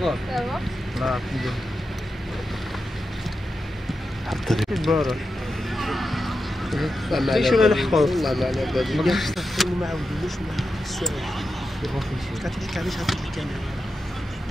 لا الحمد لله حتى بارك ليش ولا الحفاظ والله ما على بالي ما كنتش ما عاودوش مع السؤال قالت لك علاش هذيك الكاميرا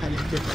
تاع الهدف من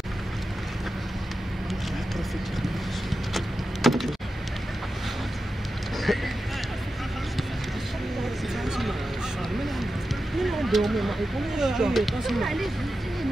عندهم ما يكونوا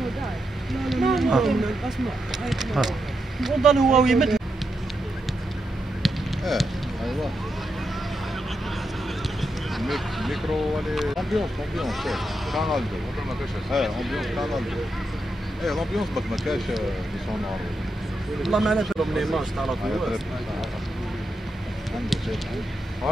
ودار لا لا اسمع تفضل هو ويمد آه ايوا ميك ميكرو ولا امبيونس امبيونس كانال دو ما كاش آه امبيونس كانال دو إيه الامبيونس باك ما كاش لي سونار والله ما نعرف من ايماج تاع لا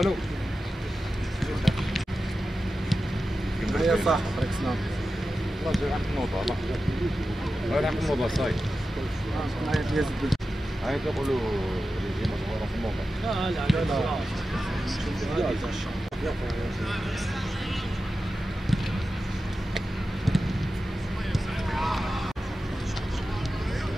ألو هيا صح بريك سناب والله جاي عند النوضة الله غير عند النوضة صاي. هاي تقولوا ريجيم صغيرة في النوضة لا لا لا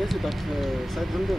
ياسي داك سعيد غندور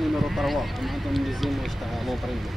نيميرو 3 كان عندهم ميزين واش تاع لونطرينمون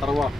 3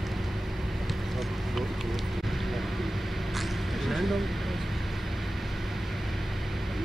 عندهم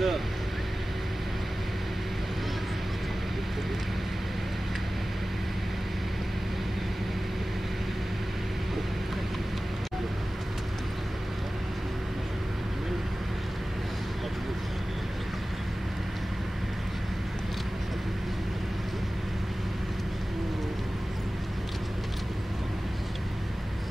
لا ما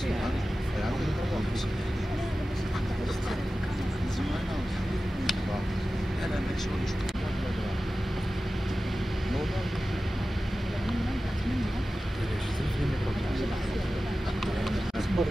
والو ها؟ لا، اسمع ليش